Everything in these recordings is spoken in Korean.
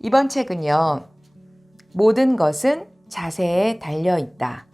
이번 책은요. 모든 것은 자세에 달려 있다.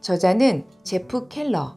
저자는 제프 켈러.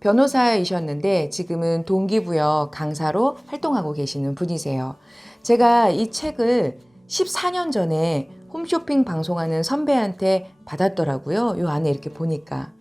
변호사이셨는데 지금은 동기부여 강사로 활동하고 계시는 분이세요. 제가 이 책을 14년 전에 홈쇼핑 방송하는 선배한테 받았더라고요. 요 안에 이렇게 보니까.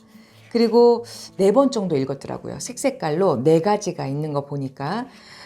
그리고 네 번 정도 읽었더라고요. 색색깔로 네 가지가 있는 거 보니까.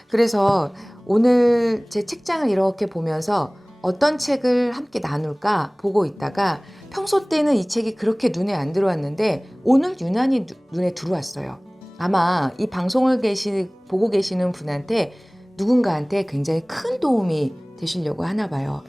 그래서 오늘 제 책장을 이렇게 보면서 어떤 책을 함께 나눌까 보고 있다가 평소 때는 이 책이 그렇게 눈에 안 들어왔는데 오늘 유난히 누- 눈에 들어왔어요. 아마 이 방송을 계시, 보고 계시는 분한테 누군가한테 굉장히 큰 도움이 되시려고 하나 봐요.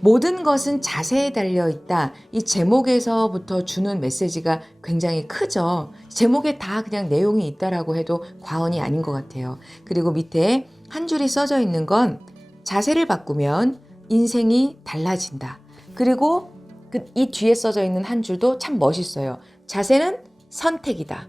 모든 것은 자세에 달려 있다. 이 제목에서부터 주는 메시지가 굉장히 크죠. 제목에 다 그냥 내용이 있다라고 해도 과언이 아닌 것 같아요. 그리고 밑에 한 줄이 써져 있는 건 자세를 바꾸면 인생이 달라진다. 그리고 그 이 뒤에 써져 있는 한 줄도 참 멋있어요. 자세는 선택이다.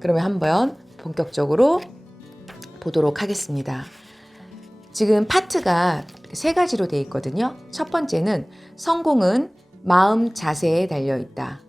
그러면 한번 본격적으로 보도록 하겠습니다. 지금 파트가 세 가지로 되어 있거든요. 첫 번째는 성공은 마음 자세에 달려 있다.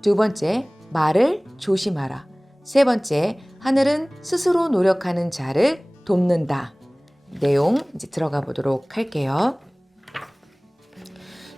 두 번째, 말을 조심하라. 세 번째, 하늘은 스스로 노력하는 자를 돕는다. 내용 이제 들어가 보도록 할게요.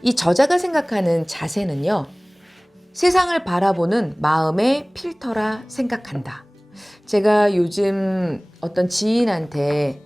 이 저자가 생각하는 자세는요. 세상을 바라보는 마음의 필터라 생각한다. 제가 요즘 어떤 지인한테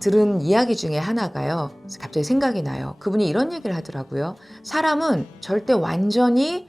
들은 이야기 중에 하나가요. 갑자기 생각이 나요. 그분이 이런 얘기를 하더라고요. 사람은 절대 완전히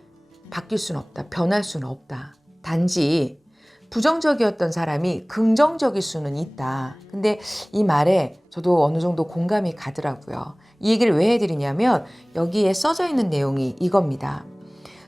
바뀔 수는 없다. 변할 수는 없다. 단지 부정적이었던 사람이 긍정적일 수는 있다. 근데 이 말에 저도 어느 정도 공감이 가더라고요. 이 얘기를 왜 해드리냐면 여기에 써져 있는 내용이 이겁니다.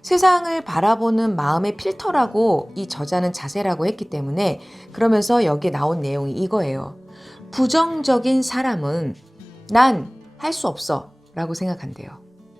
세상을 바라보는 마음의 필터라고 이 저자는 자세라고 했기 때문에 그러면서 여기에 나온 내용이 이거예요. 부정적인 사람은 난 할 수 없어 라고 생각한대요.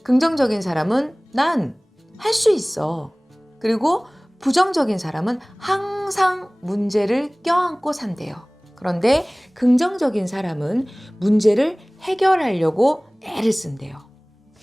긍정적인 사람은 난 할 수 있어. 그리고 부정적인 사람은 항상 문제를 껴안고 산대요. 그런데 긍정적인 사람은 문제를 해결하려고 애를 쓴대요.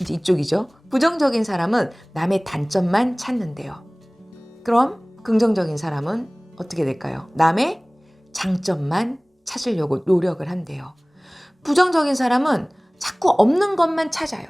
이제 이쪽이죠. 부정적인 사람은 남의 단점만 찾는데요. 그럼 긍정적인 사람은 어떻게 될까요? 남의 장점만 찾으려고 노력을 한대요. 부정적인 사람은 자꾸 없는 것만 찾아요.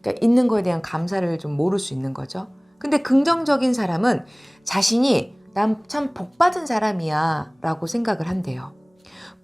그러니까 있는 거에 대한 감사를 좀 모를 수 있는 거죠. 근데 긍정적인 사람은 자신이 난 참 복받은 사람이야 라고 생각을 한대요.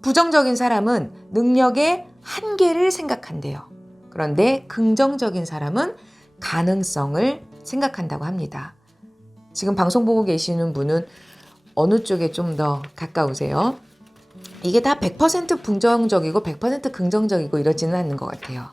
부정적인 사람은 능력의 한계를 생각한대요. 그런데 긍정적인 사람은 가능성을 생각한다고 합니다. 지금 방송 보고 계시는 분은 어느 쪽에 좀 더 가까우세요? 이게 다 100% 부정적이고 100% 긍정적이고 이러지는 않는 것 같아요.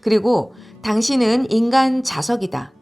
그리고 당신은 인간 자석이다.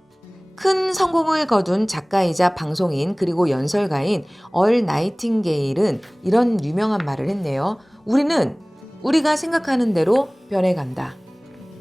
큰 성공을 거둔 작가이자 방송인 그리고 연설가인 얼 나이팅게일은 이런 유명한 말을 했네요. 우리는 우리가 생각하는 대로 변해간다.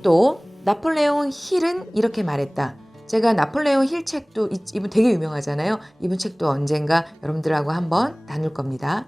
또 나폴레옹 힐은 이렇게 말했다. 제가 나폴레옹 힐 책도 이- 이분 되게 유명하잖아요. 이분 책도 언젠가 여러분들하고 한번 나눌 겁니다.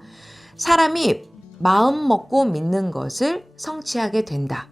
사람이 마음 먹고 믿는 것을 성취하게 된다.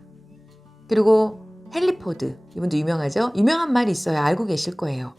그리고 헨리포드 이분도 유명하죠. 유명한 말이 있어요. 알고 계실 거예요.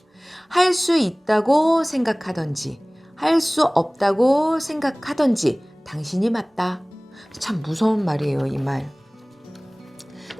할 수 있다고 생각하던지 할 수 없다고 생각하던지 당신이 맞다. 참 무서운 말이에요, 이 말.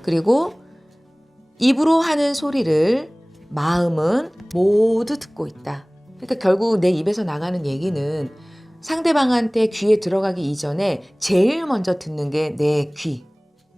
그리고 입으로 하는 소리를 마음은 모두 듣고 있다. 그러니까 결국 내 입에서 나가는 얘기는 상대방한테 귀에 들어가기 이전에 제일 먼저 듣는 게 내 귀.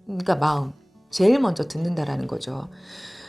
그러니까 마음. 제일 먼저 듣는다라는 거죠.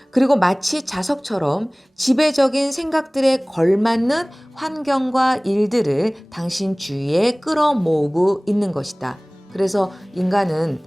그리고 마치 자석처럼 지배적인 생각들에 걸맞는 환경과 일들을 당신 주위에 끌어모으고 있는 것이다. 그래서 인간은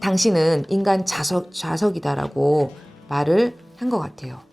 당신은 인간 자석, 자석이다라고 말을 한 것 같아요.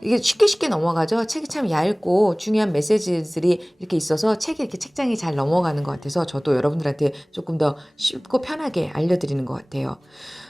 이게 쉽게 쉽게 넘어가죠. 책이 참 얇고 중요한 메시지들이 이렇게 있어서 책이 이렇게 책장이 잘 넘어가는 것 같아서 저도 여러분들한테 조금 더 쉽고 편하게 알려드리는 것 같아요.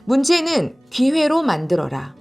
문제는 기회로 만들어라.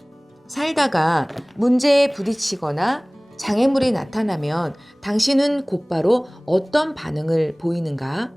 살다가 문제에 부딪히거나 장애물이 나타나면 당신은 곧바로 어떤 반응을 보이는가?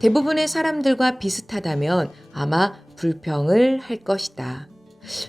대부분의 사람들과 비슷하다면 아마 불평을 할 것이다.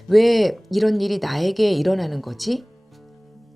왜 이런 일이 나에게 일어나는 거지?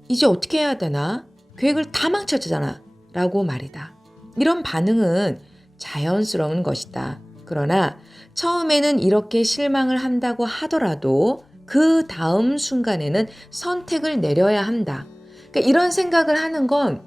이제 어떻게 해야 되나? 계획을 다 망쳤잖아. 라고 말이다. 이런 반응은 자연스러운 것이다. 그러나 처음에는 이렇게 실망을 한다고 하더라도 그 다음 순간에는 선택을 내려야 한다. 그러니까 이런 생각을 하는 건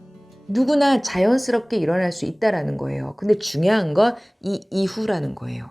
누구나 자연스럽게 일어날 수 있다라는 거예요. 근데 중요한 건 이 이후라는 거예요.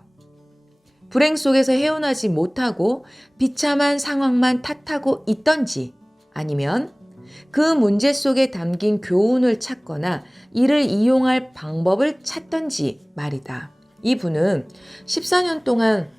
불행 속에서 헤어나지 못하고 비참한 상황만 탓하고 있던지 아니면 그 문제 속에 담긴 교훈을 찾거나 이를 이용할 방법을 찾던지 말이다. 이분은 14년 동안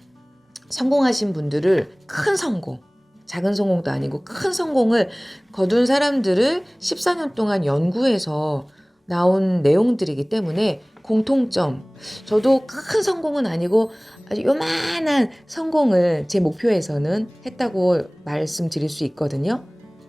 성공하신 분들을 큰 성공, 작은 성공도 아니고 큰 성공을 거둔 사람들을 14년 동안 연구해서 나온 내용들이기 때문에 공통점. 저도 큰 성공은 아니고 아주 요만한 성공을 제 목표에서는 했다고 말씀드릴 수 있거든요.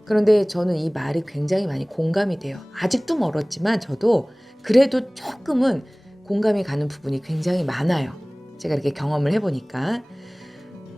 그런데 저는 이 말이 굉장히 많이 공감이 돼요. 아직도 멀었지만 저도 그래도 조금은 공감이 가는 부분이 굉장히 많아요. 제가 이렇게 경험을 해보니까.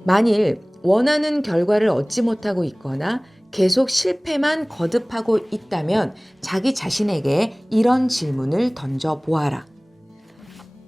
만일 원하는 결과를 얻지 못하고 있거나 계속 실패만 거듭하고 있다면 자기 자신에게 이런 질문을 던져 보아라.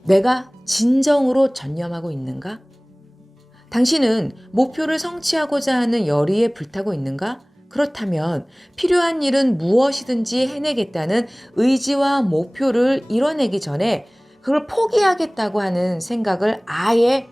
내가 진정으로 전념하고 있는가? 당신은 목표를 성취하고자 하는 열의에 불타고 있는가? 그렇다면 필요한 일은 무엇이든지 해내겠다는 의지와 목표를 이뤄내기 전에 그걸 포기하겠다고 하는 생각을 아예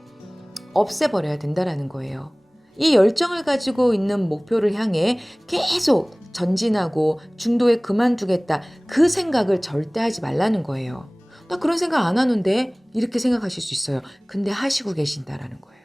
없애버려야 된다라는 거예요. 이 열정을 가지고 있는 목표를 향해 계속 전진하고 중도에 그만두겠다. 그 생각을 절대 하지 말라는 거예요. 나 그런 생각 안 하는데 이렇게 생각하실 수 있어요. 근데 하시고 계신다라는 거예요.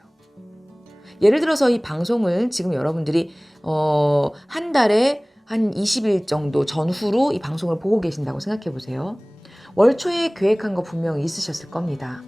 예를 들어서 이 방송을 지금 여러분들이 어, 한 달에 한 20일 정도 전후로 이 방송을 보고 계신다고 생각해 보세요. 월 초에 계획한 거 분명히 있으셨을 겁니다.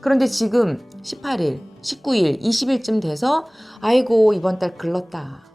그런데 지금 18일, 19일, 20일쯤 돼서 아이고 이번 달 글렀다.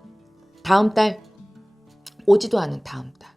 다음 달 오지도 않은 다음 달.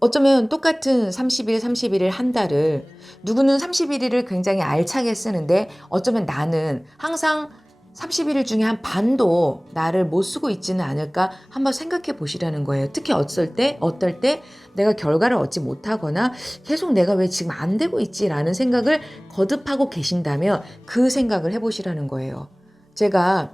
어쩌면 똑같은 30일, 31일 한 달을 누구는 31일을 굉장히 알차게 쓰는데 어쩌면 나는 항상 31일 중에 한 반도 나를 못 쓰고 있지는 않을까 한번 생각해 보시라는 거예요. 특히 어떨 때, 어떨 때 내가 결과를 얻지 못하거나 계속 내가 왜 지금 안 되고 있지라는 생각을 거듭하고 계신다면 그 생각을 해 보시라는 거예요. 제가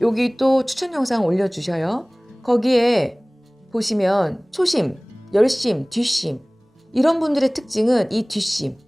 여기 또 추천 영상 올려주셔요. 거기에 보시면 초심, 열심, 뒷심 이런 분들의 특징은 이 뒷심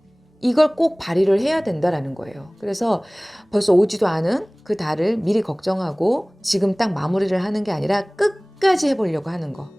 이걸 꼭 발휘를 해야 된다라는 거예요. 그래서 벌써 오지도 않은 그 달을 미리 걱정하고 지금 딱 마무리를 하는 게 아니라 끝까지 해보려고 하는 거.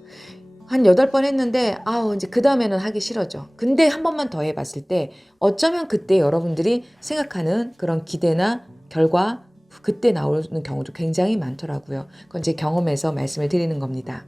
한 여덟 번 했는데, 아우, 이제 그 다음에는 하기 싫어져. 근데 한 번만 더 해봤을 때, 어쩌면 그때 여러분들이 생각하는 그런 기대나 결과, 그때 나오는 경우도 굉장히 많더라고요. 그건 제 경험에서 말씀을 드리는 겁니다.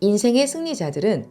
인생의 승리자들은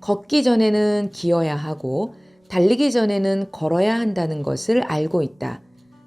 걷기 전에는 기어야 하고, 달리기 전에는 걸어야 한다는 것을 알고 있다.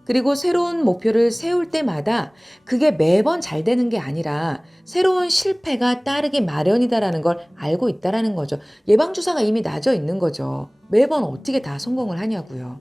그리고 새로운 목표를 세울 때마다 그게 매번 잘 되는 게 아니라 새로운 실패가 따르기 마련이다라는 걸 알고 있다라는 거죠. 예방주사가 이미 나져 있는 거죠. 매번 어떻게 다 성공을 하냐고요.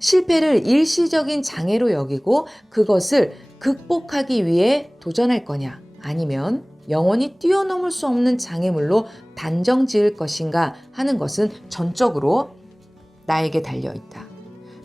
실패를 일시적인 장애로 여기고 그것을 극복하기 위해 도전할 거냐 아니면 영원히 뛰어넘을 수 없는 장애물로 단정 지을 것인가 하는 것은 전적으로 나에게 달려 있다.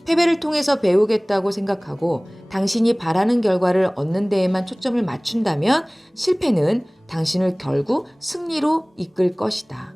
패배를 통해서 배우겠다고 생각하고 당신이 바라는 결과를 얻는 데에만 초점을 맞춘다면 실패는 당신을 결국 승리로 이끌 것이다.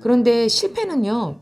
그런데 실패는요,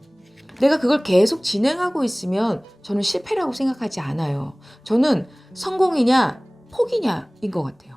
내가 그걸 계속 진행하고 있으면 저는 실패라고 생각하지 않아요. 저는 성공이냐, 포기냐인 것 같아요.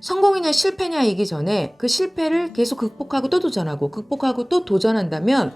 성공이냐, 실패냐 이기 전에 그 실패를 계속 극복하고 또 도전하고, 극복하고 또 도전한다면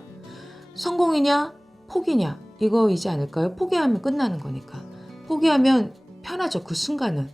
성공이냐, 포기냐 이거이지 않을까요? 포기하면 끝나는 거니까. 포기하면 편하죠. 그 순간은.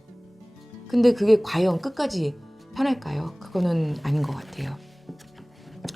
근데 그게 과연 끝까지 편할까요? 그거는 아닌 것 같아요.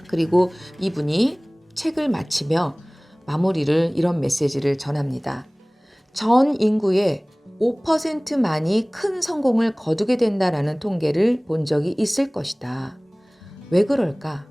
그리고 이분이 책을 마치며 마무리를 이런 메시지를 전합니다. 전 인구의 5%만이 큰 성공을 거두게 된다라는 통계를 본 적이 있을 것이다. 왜 그럴까?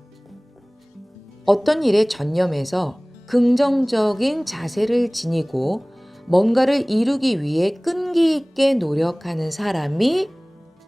어떤 일에 전념해서 긍정적인 자세를 지니고 뭔가를 이루기 위해 끈기 있게 노력하는 사람이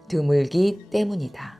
드물기 때문이다.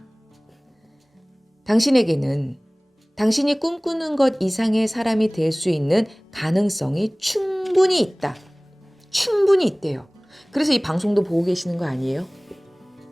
당신에게는 당신이 꿈꾸는 것 이상의 사람이 될 수 있는 가능성이 충분히 있다. 충분히 있대요. 그래서 이 방송도 보고 계시는 거 아니에요?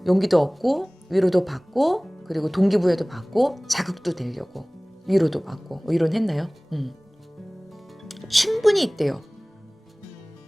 용기도 얻고 위로도 받고 그리고 동기부여도 받고 자극도 되려고 위로도 받고 뭐 위로는 했나요? 음. 충분히 있대요.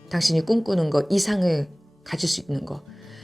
당신이 꿈꾸는 것 이상을 가질 수 있는 것.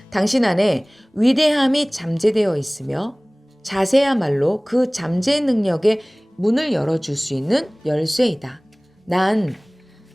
당신 안에 위대함이 잠재되어 있으며 자세야말로 그 잠재 능력의 문을 열어줄 수 있는 열쇠이다. 난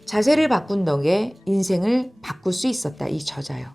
자세를 바꾼 덕에 인생을 바꿀 수 있었다. 이 저자요.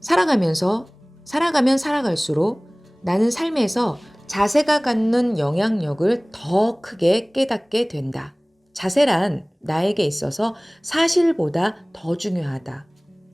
살아가면서 살아가면 살아갈수록 나는 삶에서 자세가 갖는 영향력을 더 크게 깨닫게 된다. 자세란 나에게 있어서 사실보다 더 중요하다.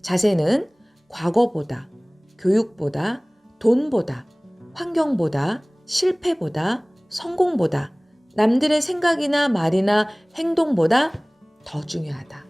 자세는 과거보다, 교육보다, 돈보다, 환경보다, 실패보다, 성공보다, 남들의 생각이나 말이나 행동보다 더 중요하다.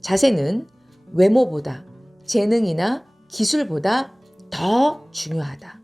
자세는 외모보다, 재능이나 기술보다 더 중요하다.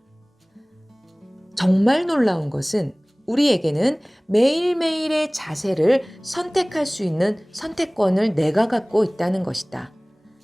정말 놀라운 것은 우리에게는 매일매일의 자세를 선택할 수 있는 선택권을 내가 갖고 있다는 것이다.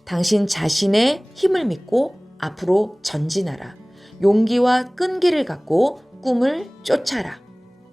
당신 자신의 힘을 믿고 앞으로 전진하라. 용기와 끈기를 갖고 꿈을 쫓아라.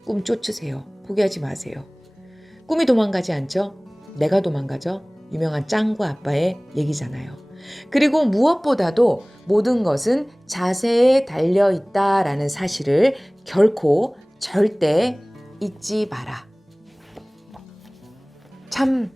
꿈 쫓으세요. 포기하지 마세요. 꿈이 도망가지 않죠? 내가 도망가죠? 유명한 짱구 아빠의 얘기잖아요. 그리고 무엇보다도 모든 것은 자세에 달려 있다라는 사실을 결코 절대 잊지 마라. 참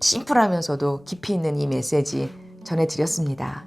심플하면서도 깊이 있는 이 메시지 전해드렸습니다.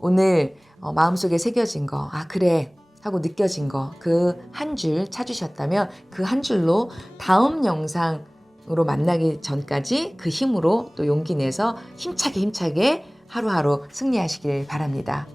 오늘 어, 마음속에 새겨진 거, 아, 그래. 하고 느껴진 거, 그 한 줄 찾으셨다면 그 한 줄로 다음 영상으로 만나기 전까지 그 힘으로 또 용기 내서 힘차게 힘차게 하루하루 승리하시길 바랍니다.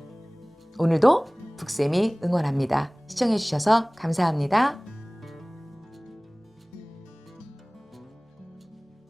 오늘도 북쌤이 응원합니다. 시청해주셔서 감사합니다.